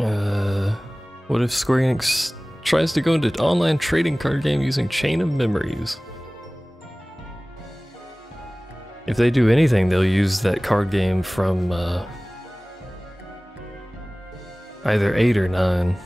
Uh, what if Square Enix tries to go into online trading card game using Chain of Memories? If they do anything, they'll use that card game from uh, either 8 or 9.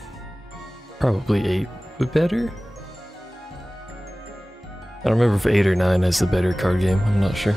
Probably 8 but better? I don't remember if 8 or 9 has the better card game, I'm not sure.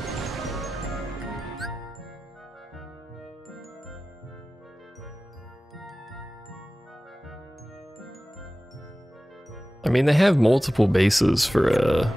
I mean, they have multiple bases for a,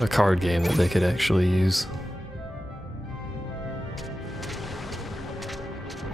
a card game that they could actually use.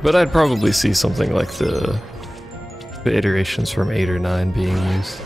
But I'd probably see something like the, the iterations from 8 or 9 being used.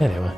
Anyway.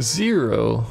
Zero.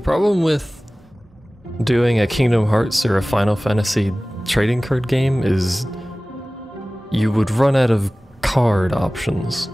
The problem with doing a Kingdom Hearts or a Final Fantasy trading card game is you would run out of card options.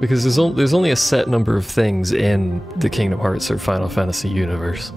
Because there's, on, there's only a set number of things in the Kingdom Hearts or Final Fantasy universe.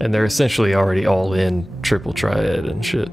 And they're essentially already all in Triple Triad and shit.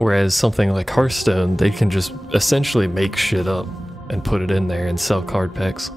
Whereas something like Hearthstone, they can just essentially make shit up and put it in there and sell card packs.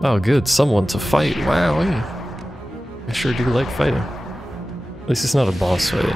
Oh good, someone to fight, wow. I sure do like fighting. At least it's not a boss fight.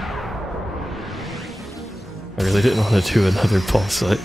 I really didn't want to do another boss fight.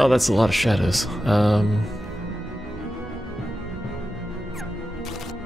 Oh, that's a lot of shadows. Um,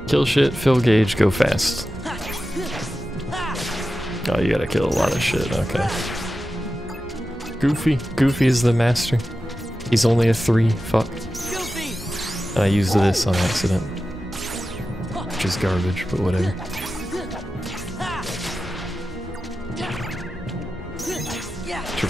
kill shit, fill gauge, go fast. Oh, you gotta kill a lot of shit, okay. Goofy. Goofy is the master. He's only a three, fuck. I used this on accident. Which is garbage, but whatever.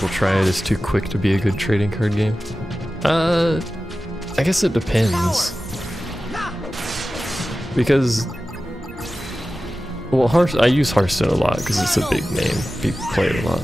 Triple Triad is too quick to be a good trading card game. Uh, I guess it depends. Because, well, Hearth I use Hearthstone a lot because it's a big name. People play it a lot.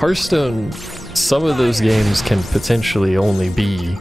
Hearthstone, some of those games can potentially only be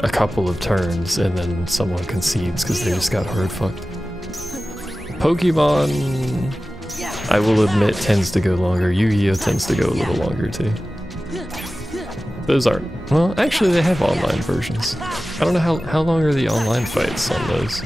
a couple of turns and then someone concedes because they just got hard fucked. Pokemon, I will admit, tends to go longer. Yu-Gi-Oh! tends to go a little longer too. Those aren't... Well, actually they have online versions. I don't know how, how long are the online fights on those.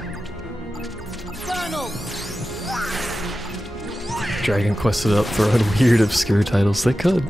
Dragon Quest it up throwing weird obscure titles. They could.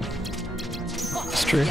It's true.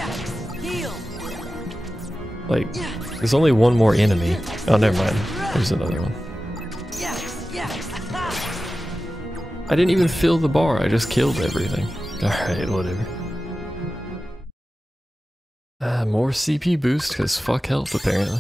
Like, there's only one more enemy. Oh, never mind. There's another one. I didn't even fill the bar, I just killed everything. Alright, whatever. Uh, more CP boost, because fuck health, apparently.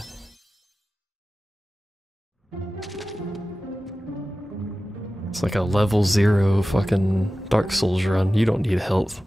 It's like a level zero fucking Dark Souls run. You don't need health.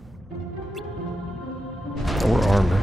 Or armor.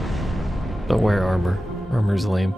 Don't wear armor. Armor's lame.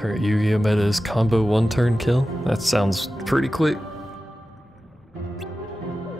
Current Yu-Gi-Oh meta is combo one turn kill. That sounds pretty quick.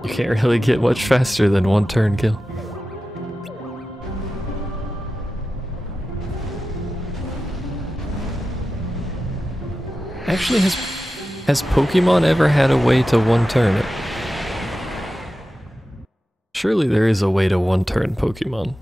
You can't really get much faster than one turn kill. Actually, has has Pokemon ever had a way to one turn it? Surely there is a way to one turn Pokemon.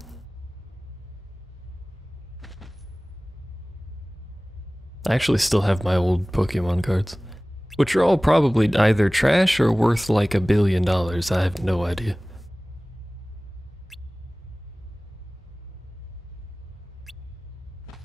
I actually still have my old Pokemon cards. Which are all probably either trash or worth like a billion dollars, I have no idea.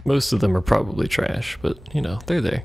Most of them are probably trash, but you know, they're there.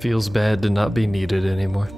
Feels bad to not be needed anymore.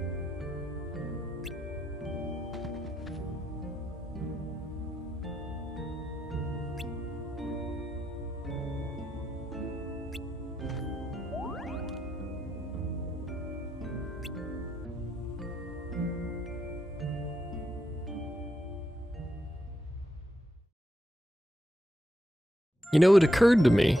You know, it occurred to me.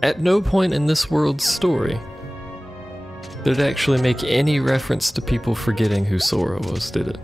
At no point in this world's story did it actually make any reference to people forgetting who Sora was, did it?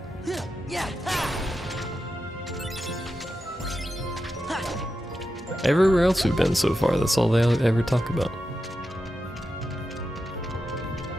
Everywhere else we've been so far, that's all they ever talk about.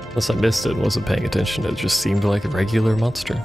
Unless I missed it and wasn't paying attention, it just seemed like a regular monster.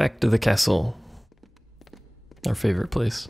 Back to the castle. Our favorite place.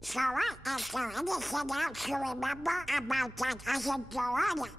So what is there anything else you remember about that other Joanna?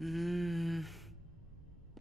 Hmm.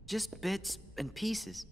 Just bits and pieces.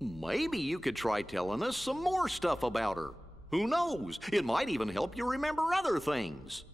Maybe you could try telling us some more stuff about her. Who knows? It might even help you remember other things.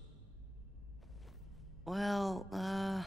Well, uh.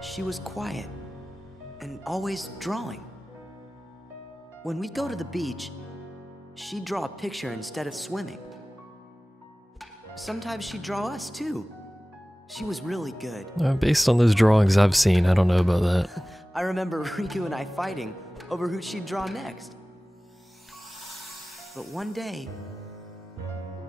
She was quiet and always drawing. When we'd go to the beach, she'd draw a picture instead of swimming. Sometimes she'd draw us too. She was really good. Uh, based on those drawings I've seen, I don't know about that. I remember Riku and I fighting over who she'd draw next. But one day,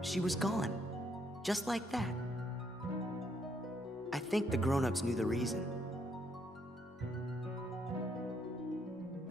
she was gone. Just like that. I think the grown-ups knew the reason.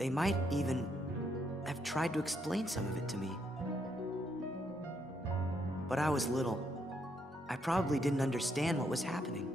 They might even have tried to explain some of it to me. But I was little. I probably didn't understand what was happening.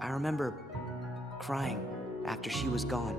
I remember crying after she was gone.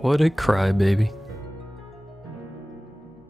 What a crybaby.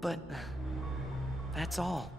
But that's all.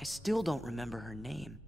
I still don't remember her name.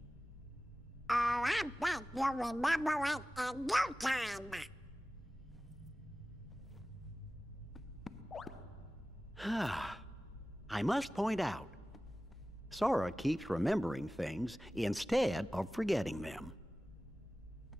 I bet you remember it in no time. I must point out, Sora keeps remembering things instead of forgetting them.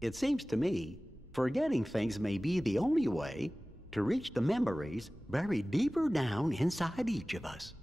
It seems to me forgetting things may be the only way to reach the memories buried deeper down inside each of us.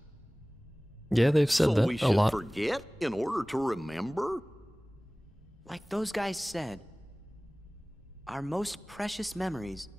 Yeah, they've said so that we a should lot. forget in order to remember? Like those guys said, our most precious memories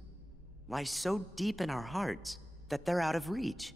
lie so deep in our hearts that they're out of reach.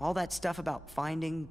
All that stuff about finding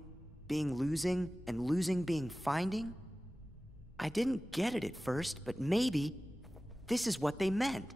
being losing and losing being finding? I didn't get it at first, but maybe this is what they meant.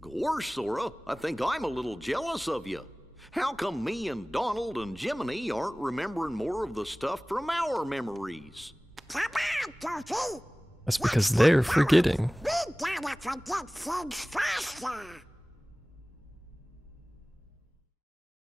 Gosh, Sora, I think I'm a little jealous of you. How come me and Donald and Jiminy aren't remembering more of the stuff from our memories? Come on, Goofy. That's because they're forgetting. We gotta forget things faster.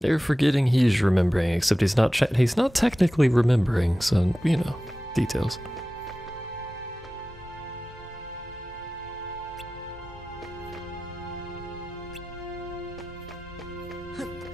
They're forgetting he's remembering, except he's not. He's not technically remembering. So you know, details.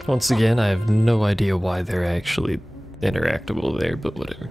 Once again, I have no idea why they're actually interactable there, but whatever.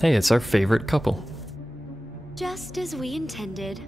Hey, it's our favorite couple. Just as we intended.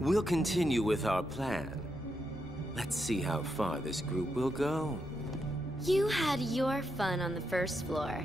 We'll continue with our plan. Let's see how far this group will go. You had your fun on the first floor.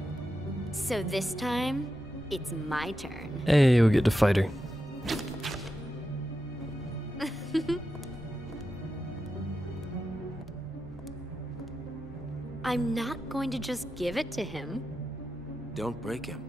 So this time, it's my turn. Hey, we'll get to fight her. I'm not going to just give it to him. Don't break him.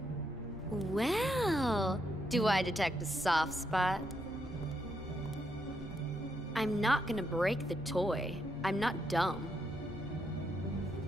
Well, do I detect a soft spot? I'm not gonna break the toy. I'm not dumb.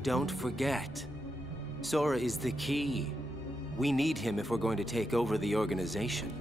Don't forget. Sora is the key. We need him if we're going to take over the organization.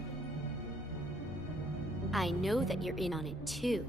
I know that you're in on it too.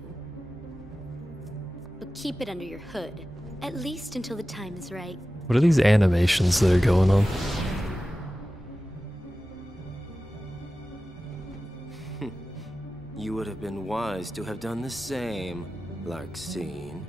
But keep it under your hood, at least until the time is right. What are these animations that are going on? Wise to have done the same, Larxene.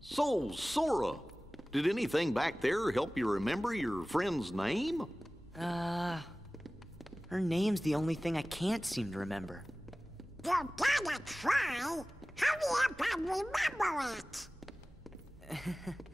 So, Sora, did anything back there help you remember your friend's name? Uh, her name's the only thing I can't seem to remember. You gotta try. Hurry up and remember it.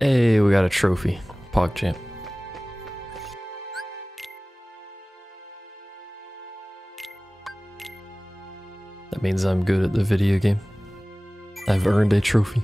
Hey, we got a trophy. PogChamp. That means I'm good at the video game. I've earned a trophy.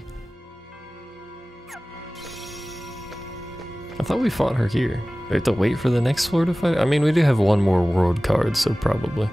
I thought we fought her here. We have to wait for the next floor to fight? I mean, we do have one more world card, so probably.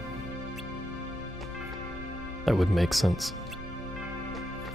That would make sense.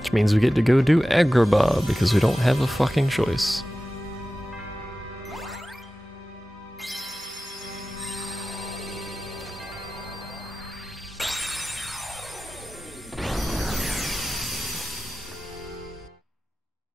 Which means we get to go do Agrabah, because we don't have a fucking choice.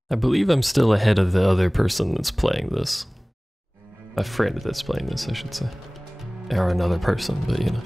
I believe I'm still ahead of the other person that's playing this. A friend that's playing this, I should say. Or another person, but you know.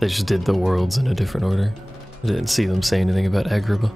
They just did the worlds in a different order. I didn't see them say anything about Agrabah.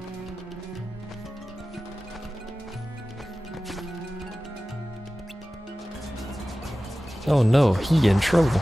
Oh no, he in trouble.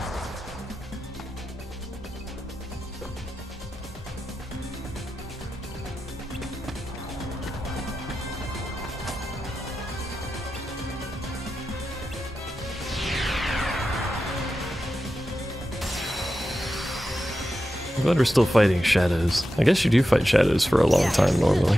Glad we're still fighting shadows. I guess you do fight shadows for a long time normally.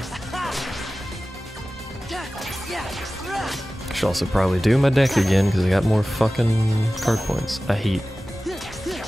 Should also probably do my deck again because I got more fucking card points. I hate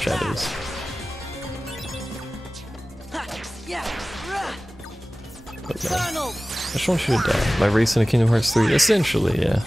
shadows. But no. I just want you to die. By racing to Kingdom Hearts 3, essentially, yeah.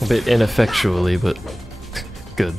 A bit ineffectually, but good.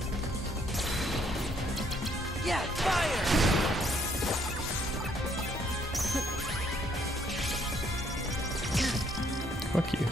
Fuck you.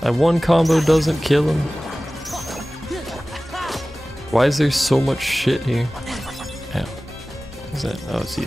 That one combo doesn't kill him. Why is there so much shit here? Ow. What's that? Oh, it's you.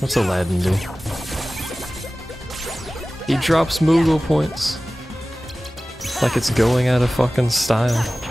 What's Aladdin do? He drops Moogle points. Like it's going out of fucking style.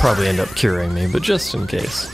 Probably end up curing me, but just in case.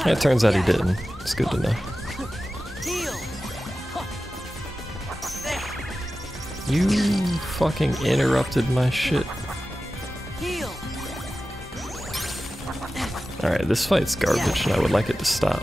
It turns out he didn't. It's good to know. You fucking interrupted my shit. Alright, this fight's garbage and I would like it to stop.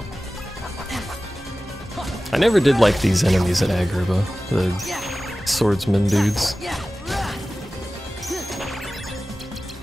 I never did like these enemies in Agrabah, the swordsman dudes.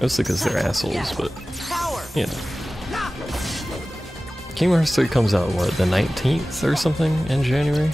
Mostly because they're assholes, but, you know. Kingdom Hearts 3 comes out, what, the 19th or something in January?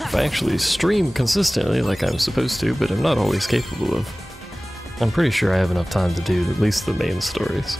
If I actually stream consistently like I'm supposed to, but I'm not always capable of. I'm pretty sure I have enough time to do at least the main stories.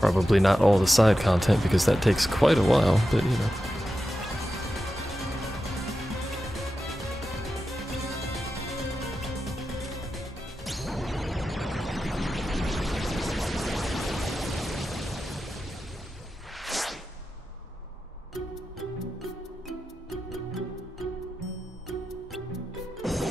Probably not all the side content because that takes quite a while, but you know.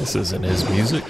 This isn't his music.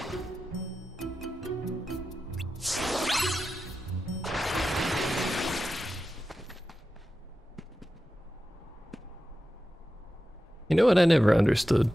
You know what I never understood?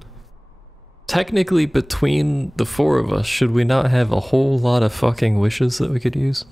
Technically, between the four of us, should we not have a whole lot of fucking wishes that we could use?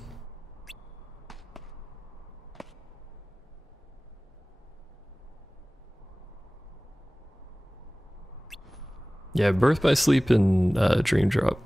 Yeah, Birth by Sleep and uh, Dream Drop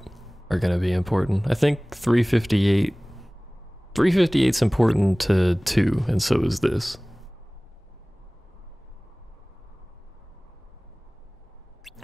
are going to be important. I think 358... 358's important to 2, and so is this.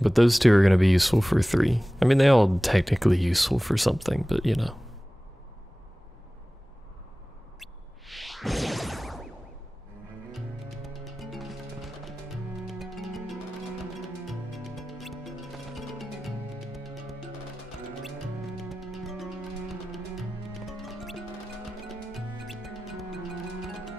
But those two are going to be useful for 3. I mean, they all technically useful for something, but you know.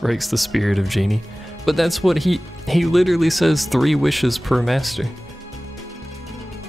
Breaks the spirit of Genie. But that's what he he literally says three wishes per master.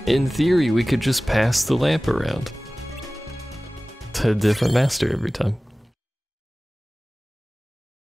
In theory, we could just pass the lamp around to a different master every time.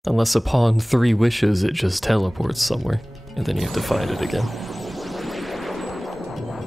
Unless upon three wishes it just teleports somewhere, and then you have to find it again.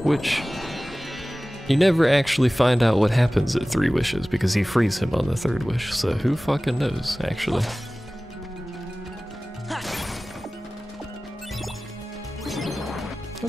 Which, you never actually find out what happens at three wishes because he frees him on the third wish, so who fucking knows, actually.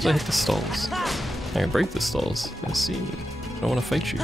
How's I hit the stalls? I can break the stalls. Let's see. I don't want to fight you.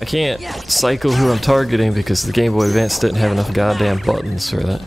I can't cycle who I'm targeting because the Game Boy Advance didn't have enough goddamn buttons for that.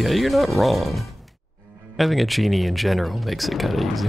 You're not wrong. Having a genie in general makes it kind of easy.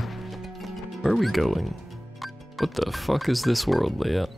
Where are we going? What the fuck is this world layout?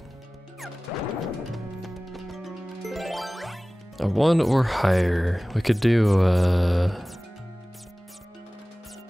A one or higher. We could do, uh...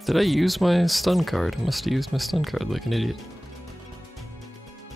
Did I use my stun card? I must have used my stun card like an idiot.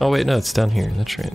Oh wait, no, it's down here. That's right.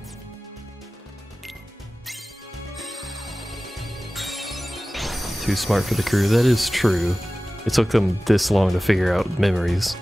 Too smart for the crew. That is true. It took them this long to figure out memories.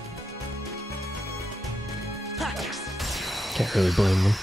Can't really blame them.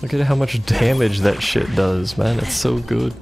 Look at how much damage that shit does, man. It's so good.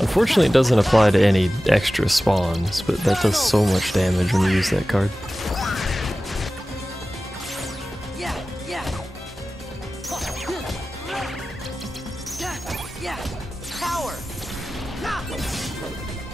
Unfortunately, it doesn't apply to any extra spawns, but that does so much damage when you use that card.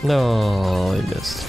No, I missed.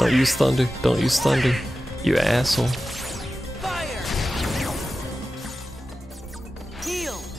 Don't use thunder. Don't use thunder. You asshole.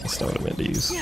That's not what I meant to use.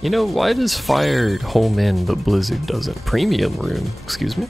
You know, why does fire home in but Blizzard doesn't? Premium room, excuse me?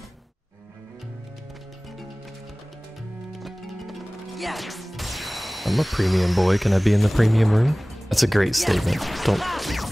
Premium boy, can I be in the premium room? That's a great statement. Don't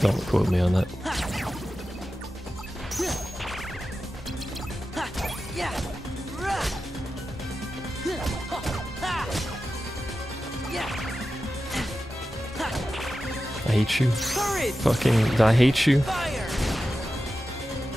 don't quote me on that. Ha. Yeah. Ra. Ha. Yeah. I hate you. Fucking I hate you. Fire.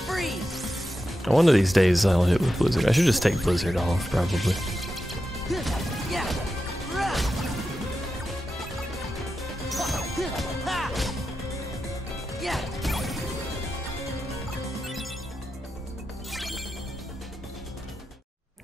Freeze. One of these days I'll hit with Blizzard. I should just take Blizzard off, probably.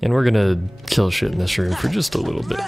And we're gonna kill shit in this room for just a little bit.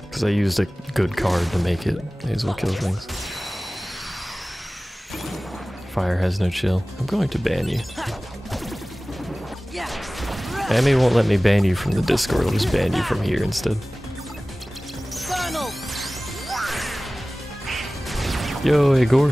Because I used a good card to make it. May as well kill things. Fire has no chill. I'm going to ban you. Amy won't let me ban you from the Discord, I'll just ban you from here instead. Yo. Yeah.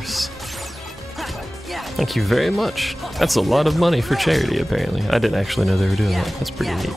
Thank you very much. That's a lot of money for charity, apparently. I didn't actually know they were doing that. That's pretty neat.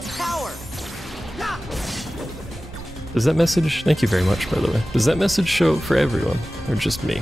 Does that message, thank you very much by the way, does that message show up for everyone, or just me?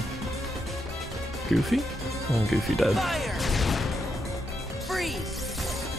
Goofy? Oh, Goofy died. Freeze!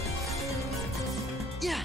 Yeah.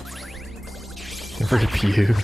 Rip you.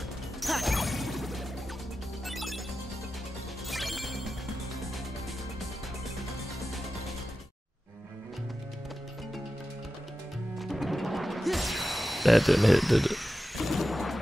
That didn't hit, did it?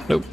Nope.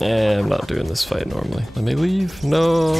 Eh, I'm not doing this fight normally. Let me leave. No.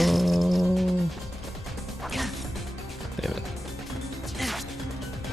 Damn it.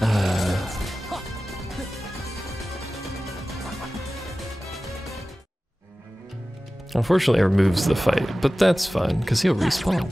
Uh, unfortunately, it removes the fight, but that's fine because he'll respawn.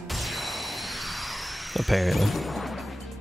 Apparently,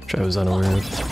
which I was unaware of.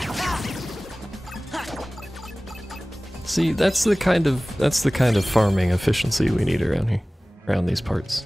See, that's the kind of that's the kind of farming efficiency we need around here, around these parts.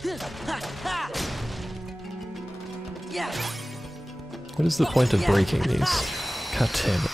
What is the point of breaking these? God damn it.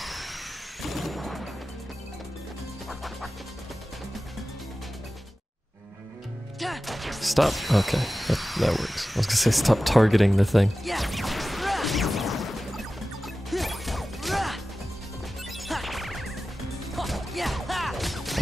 Stop. Okay, that, that works. I was gonna say stop targeting the thing.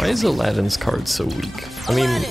Why is Aladdin's card so weak? I mean,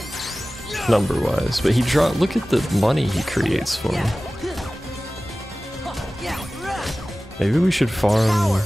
number wise, but he draw. Look at the money he creates for me. Maybe we should farm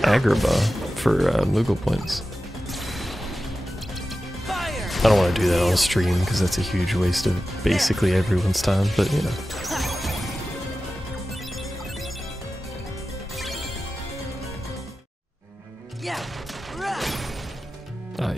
Agrabah for uh, Moogle points. I don't want to do that on stream because that's a huge waste of basically everyone's time, but you know.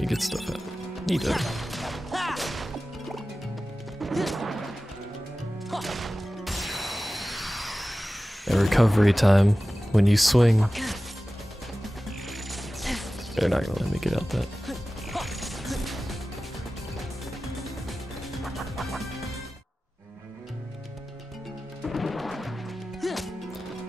Get stuff out. Neato. And recovery time when you swing. They're not gonna let me get out that.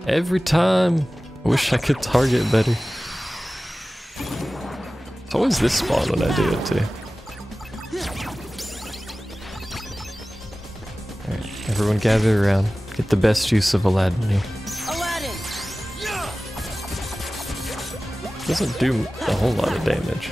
Every time. I wish I could target better. It's always this spawn when I do it too. Alright, everyone gather around. Get the best use of Aladdin here. Aladdin! Doesn't do a whole lot of damage.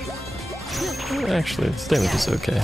Actually, its damage is okay.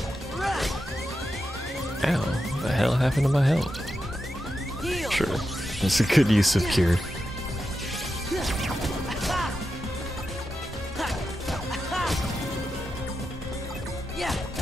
Ow, what the hell happened to my health? Heal! Sure, it's a good use of cure.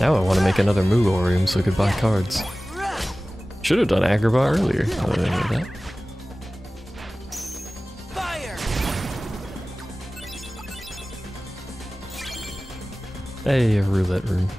Now I want to make another Moogle room so I could buy cards. Should have done Agrabah earlier. Hey, a roulette room.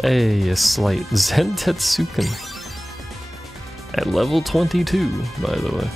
Hey, a slight Zentetsuken. At level 22, by the way.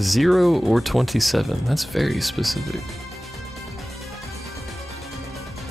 0 or 27, that's very specific.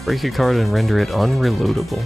Break a card and render it unreloadable.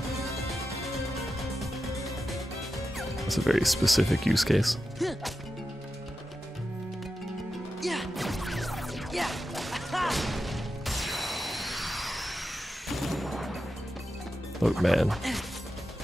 That's a very specific use case. Look, man.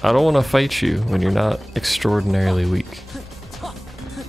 I don't want to fight you when you're not extraordinarily weak.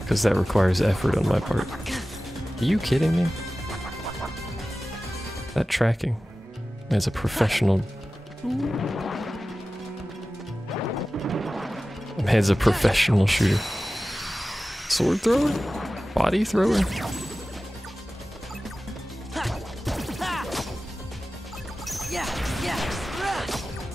Because that requires effort on my part. Are you kidding me? That tracking. As a professional... Man's a professional shooter. Sword thrower? Body thrower?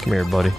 Come here, buddy.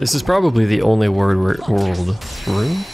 This is probably the only word wor world room.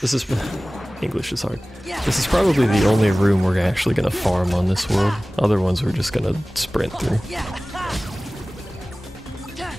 This is English is hard. This is probably the only room we're actually gonna farm on this world. Other ones we're just gonna sprint through.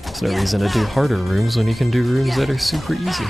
There's no reason to do harder rooms when you can do rooms that are super easy.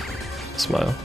Smile.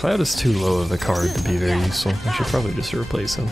Cloud is too low of a card to be very useful. I should probably just replace him.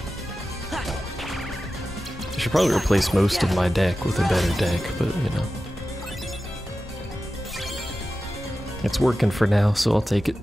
I should probably replace most of my deck with a better deck, but you know. It's working for now, so I'll take it.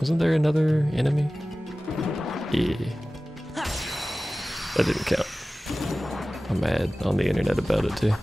Wasn't there another enemy? Yeah. That didn't count. I'm mad on the internet about it too.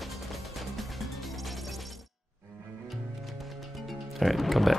Alright, come back.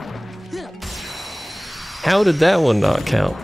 How did that one not count?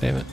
Damn it.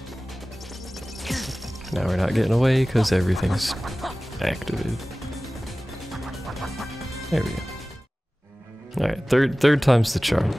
Now we're not getting away because everything's activated. There we go. Alright, third third time's the charm.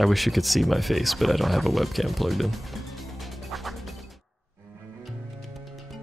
I wish you could see my face, but I don't have a webcam plugged in.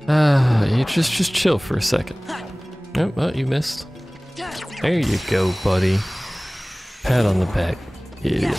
Ah, you just just chill for a second. Oh, well, you missed. There you go, buddy. Pat on the back. Idiot.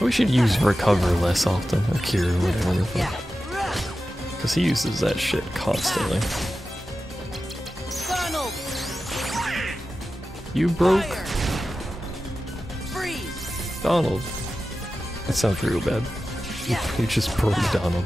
We should use recover less often, or cure, or whatever the. Because he uses that shit constantly. You broke Donald. That sounds real bad. You just broke Donald.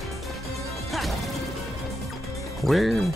Where?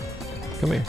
Come here.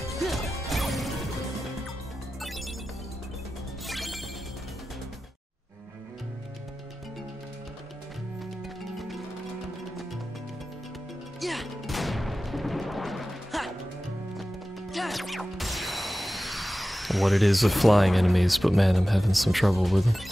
What it is with flying enemies, but man, I'm having some trouble with them.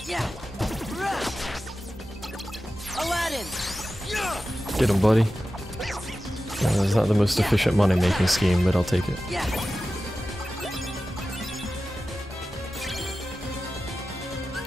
Get him, buddy. Uh, it's not the most efficient money-making scheme, but I'll take it.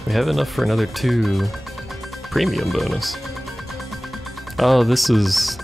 We have enough for another two premium bonus. Oh, this is...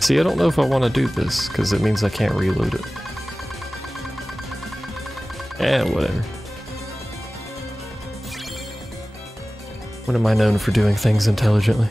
See, I don't know if I want to do this, because it means I can't reload it. Eh, whatever. When am I known for doing things intelligently?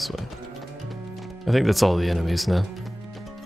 This way. I think that's all the enemies now.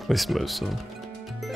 At least most of them.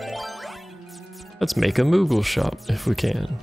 Let's make a Moogle shop if we can.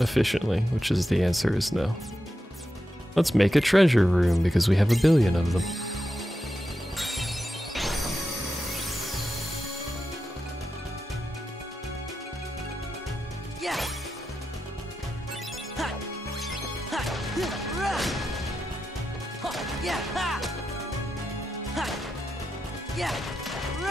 Efficiently, which is the answer is no. Let's make a treasure room because we have a billion of them.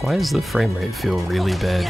Why does the frame rate feel really bad?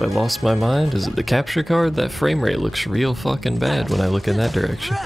I lost my mind? Is it the capture card? That frame rate looks real fucking bad when I look in that direction.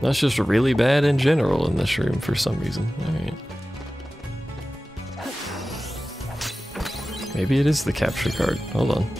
That's just really bad in general in this room for some reason. Alright. Maybe it is the capture card. Hold on.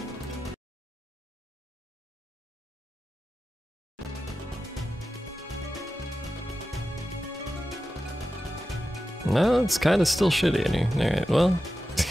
No, it's kind of still shitty here. Alright, well.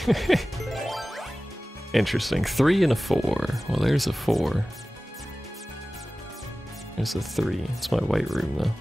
Interesting. Three and a four. Well, there's a four. There's a three. It's my white room, though.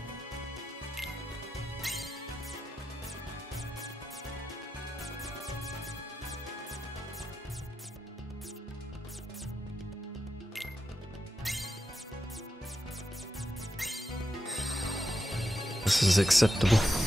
This is acceptable.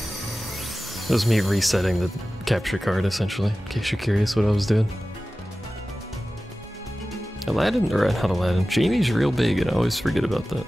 It was me resetting the capture card, essentially, in case you're curious what I was doing. Aladdin, or not Aladdin, Genie's real big and I always forget about that.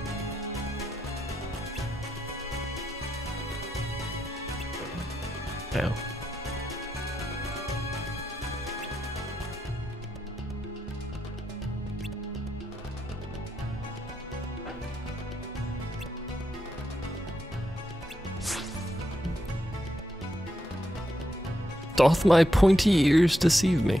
Doth my pointy ears deceive me?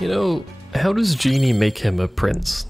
You know, how does Genie make him a prince?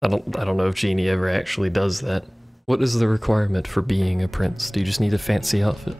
I don't I don't know if Genie ever actually does that. What is the requirement for being a prince? Do you just need a fancy outfit?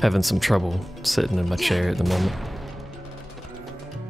Having some trouble sitting in my chair at the moment.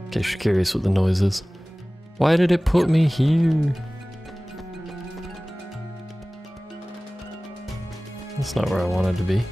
In case you're curious what the noise is. Why did it put me here? That's not where I wanted to be.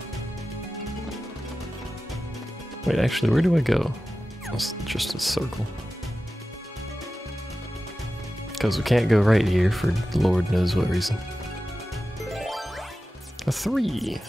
Wait, actually, where do I go? Just a circle. Because we can't go right here for Lord knows what reason. A three.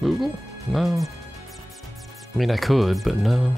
Google? No. I mean, I could, but no.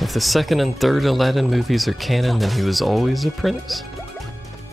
If the second and third Aladdin movies are canon, then he was always a prince.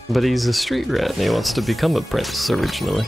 But he's a street rat and he wants to become a prince originally.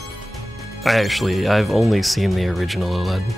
I actually, I've only seen the original Aladdin.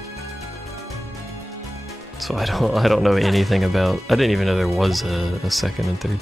So I don't, I don't know anything about, I didn't even know there was a, a second and third.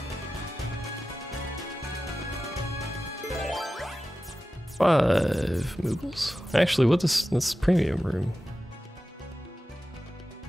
Five Moogles. Actually, what is this this premium room?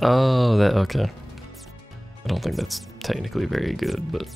Oh, that, okay. I don't think that's technically very good, but...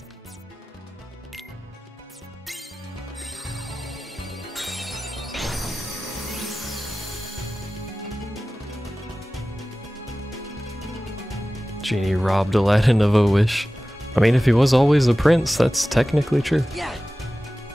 Genie robbed Aladdin of a wish. I mean, if he was always a prince, that's technically true. Yeah.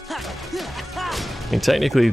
I mean, technically,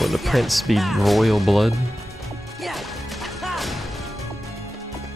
would the prince be royal blood?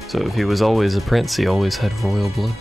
So if he was always a prince, he always had royal blood.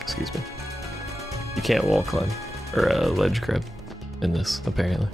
Excuse me. You can't wall climb or uh, ledge grab in this, apparently.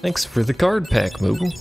Thanks for the card pack, Moogle.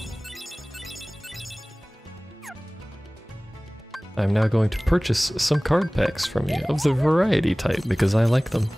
I'm now going to purchase some card packs from you of the variety type because I like them.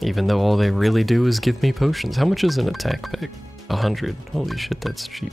Even though all they really do is give me potions. How much is an attack pack? A hundred. Holy shit, that's cheap.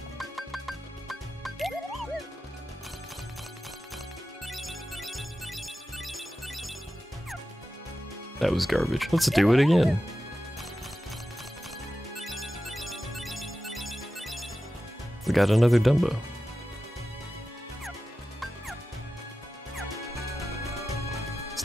That was garbage. Let's do it again. Got another Dumbo.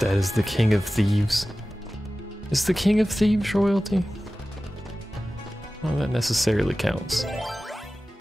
Dad is the king of thieves. Is the king of thieves royalty? Well, that necessarily counts.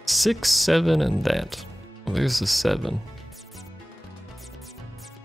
Six, seven, and that. Well, there's a seven.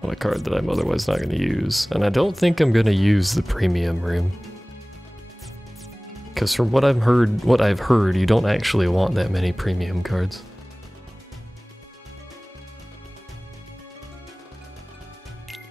A card that I'm otherwise not going to use. And I don't think I'm going to use the premium room. Because from what I've heard, what I've heard, you don't actually want that many premium cards.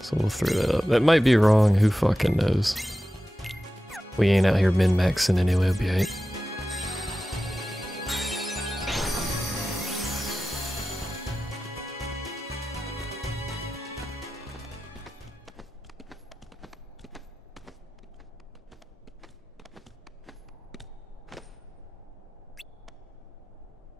So we'll throw that up. That might be wrong, who fucking knows. We ain't out here min-maxing anyway, it'll be.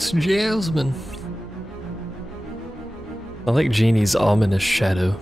It's Jasmine. I like Genie's ominous shadow.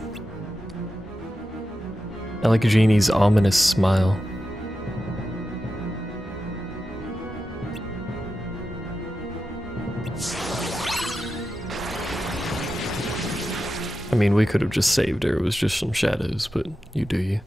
I like Genie's ominous smile. I mean, we could have just saved her, it was just some shadows, but you do you.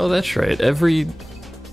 Oh, that's right. Every...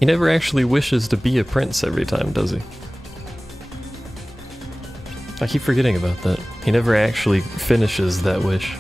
He never actually wishes to be a prince every time, does he? I keep forgetting about that. He never actually finishes that wish.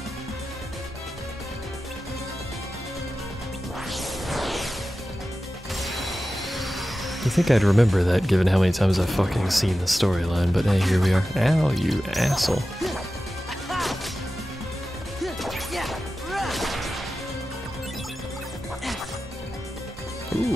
I think I'd remember that given how many times I've fucking seen the storyline, but hey, here we are. Ow, you asshole.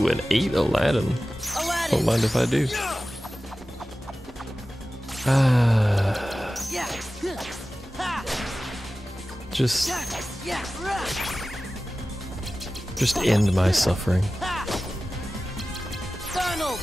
Ooh, an 8 Aladdin. Don't mind if I do. Ah. Just. Just end my suffering. Donald!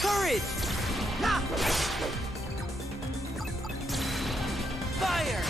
Courage! Fire!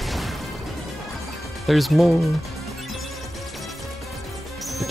There's more.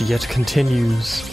Yet continues.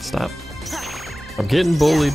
Stop. I'm getting bullied.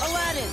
Aladdin!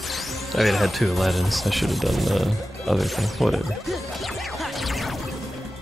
I mean, I had two Aladdins. I should have done the other thing. Whatever.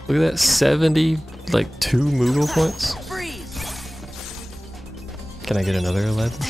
Look at that. 70, like, two Moogle points. Can I get another Aladdin?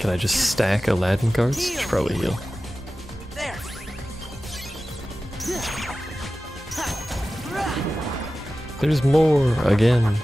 Can I just stack Aladdin cards? Should probably heal. There! There's more again.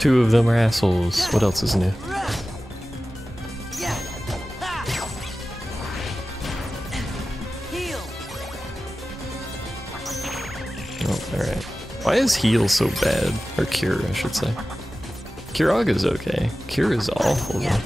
Two of them are assholes. What else is new? Oh, alright. Why is heal so bad? Or cure, I should say. Curaga's okay. Cura's awful. Yeah.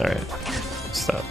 Alright. Stop.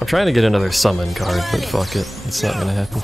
I'm trying to get another summon card, but fuck it. It's not gonna happen.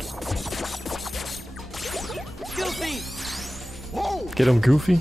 Get him Goofy?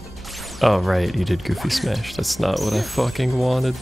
Oh right, you did Goofy Smash. That's not what I fucking wanted.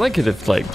Like it if like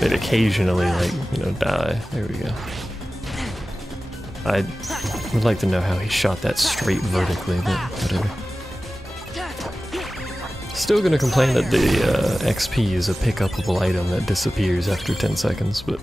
it occasionally like, you know, die. There we go. I would like to know how he shot that straight vertically, but whatever. Still gonna complain that the uh, XP is a pick-upable item that disappears after 10 seconds, but...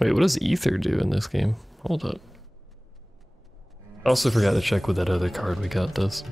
Wait, what does Ether do in this game? Hold up. I also forgot to check what that other card we got does.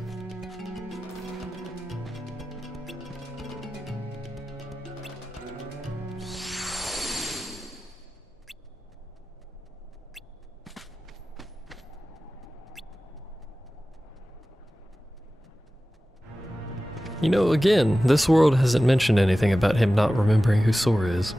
You know, again, this world hasn't mentioned anything about him not remembering who Sora is.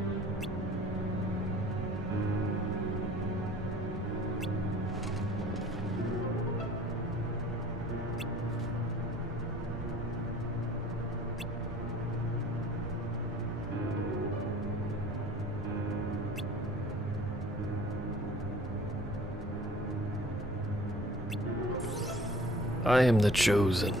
I am the chosen.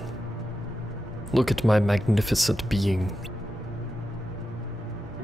Look at my magnificent being.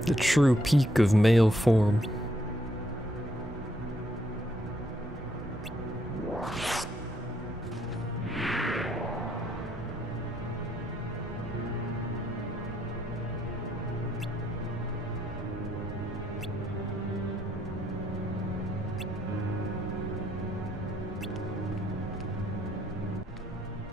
The true peak of male form.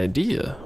Idea?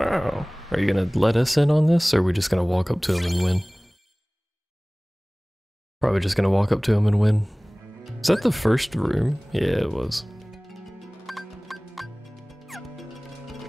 Wow. Are you gonna let us in on this, or are we just gonna walk up to him and win? Probably just gonna walk up to him and win. Is that the first room? Yeah, it was.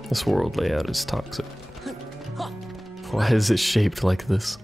This world layout is toxic. Why is it shaped like this?